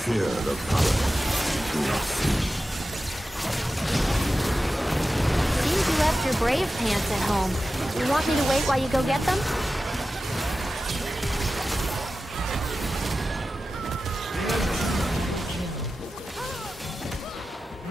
fear the power do not see. Seems you left your brave pants at home. You want me to wait while you go get them?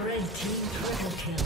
Red team triple kill.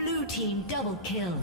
Blue team double kill.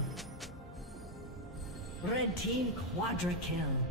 Red team quadra kill.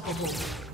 Unstoppable.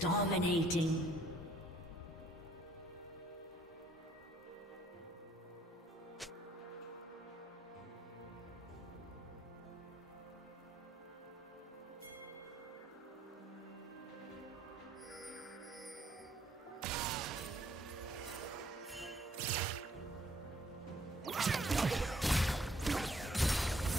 Dominating.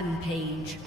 Rampage.